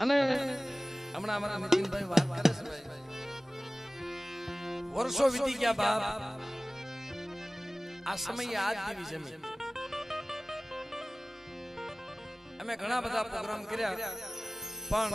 અને હમણાં અમારા નીતિનભાઈ વાત કરે છે ભાઈ. વર્ષો વીતી ગયા બાપ. આ સમયે આજ જેવી જમીન. અમે ઘણા બધા પ્રોગ્રામ કર્યા પણ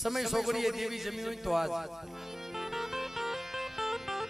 સમય સોગડીએ દેવી જમી હોય તો આજ.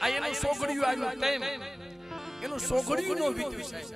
આ એનું સોગડિયું આવ્યું ટાઈમ. એનું સોગડિયું નો વીત સાહેબ.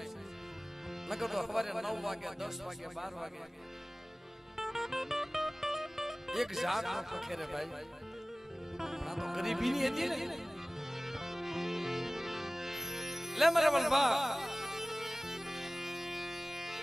નકર તો સવારે 9 વાગે 10 વાગે 12 વાગે એક ઝાડ નો પખેરે ભાઈ. આ તો ગરીબી ની હતી ને. લે મારા વલભા.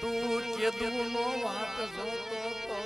તું કેદું નો વાટ જોતો તો.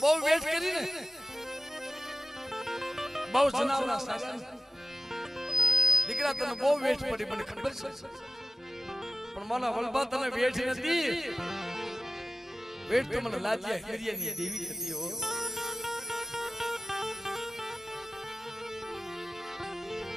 બહુ વેટ કરી ને. બહુ જનાવના સાસા દીકરા તને બહુ વેટ પડી, મને ખબર છે. પણ મારા વલભા તને વેઠ નથી. વેઠ તો મને લાજ્યા હિરિયાની દેવી હતી હો.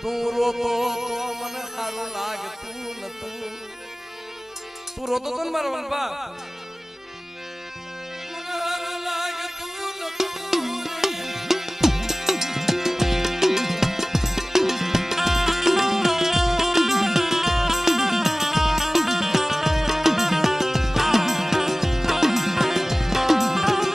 તું રોતો તો મને સારું લાગતું નતું. તું રોતો તો ને મારા વલભા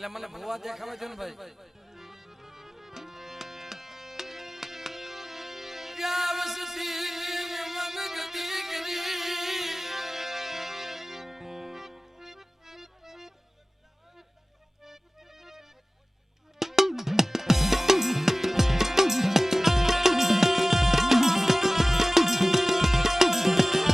એટલે મને ભૂવા દેખાવે છે ને ભાઈ.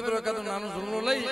મિત્રો એકાદું નાનું ઝૂમણું લઈ.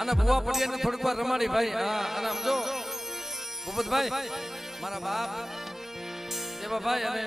અને ભુવા પડિયાને થોડીક વાર રમાડી ભાઈ. હા અને આમ જો ભૂપતભાઈ મારા બાપ એવા ભાઈ અને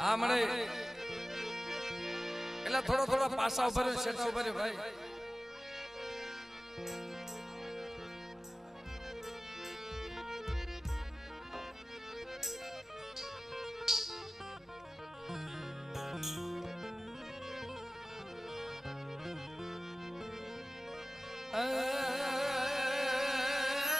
હા, મળે. એટલે થોડો થોડો પાસા ઊભા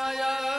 અરે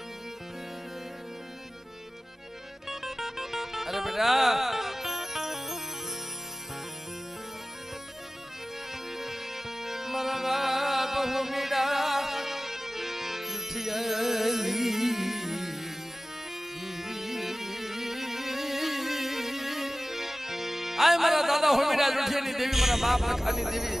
આય મારા લુઠિયાની દેવી, મારા બાપ લખાની દેવી.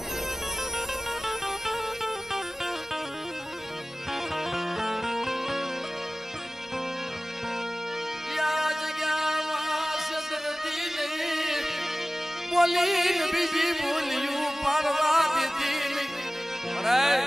બોલીને બીજી બોલ્યું પાડવા દેતી નહીં.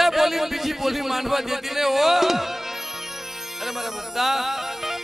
એ બોલીન બીજી બોલી માંડવા દેતી ને ઓ અરે મારા મુદ્દા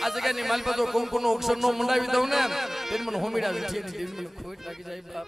આ જગ્યાની માલ પર કુમકુમ નો અક્ષર નો મંડાવી દઉં ને. તેને મને હોમીડા વિશે ની દેવી મને ખોટ લાગી જાય બાપ.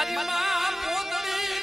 મારી માં પોતડી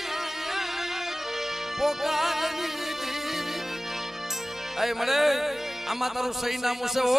આમાં તારું સહી નામ છે ઓ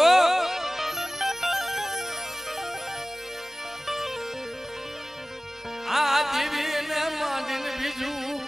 આ દીવીને બીજું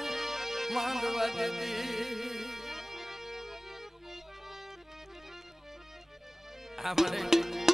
આ મળે.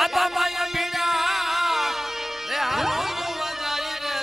બાપા માયા પીડા. રે હાલો જાય રે.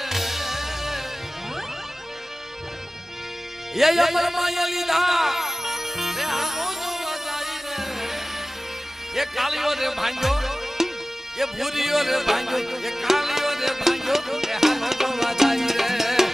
એ યમલ માયા લીધા. રે હાલો જોવા રે. એ કાળીઓ રે ભાંજો, એ હાલો જોવા રે.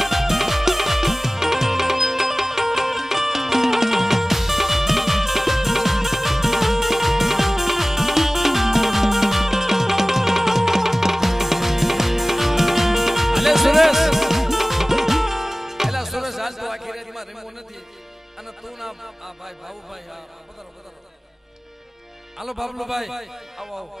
હાલો બાબલુભાઈ આવો આવો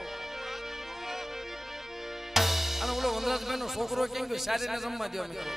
અને ઓલો વનરાજભાઈ નો છોકરો કેમ કે સારી ને રમવા દો મિત્રો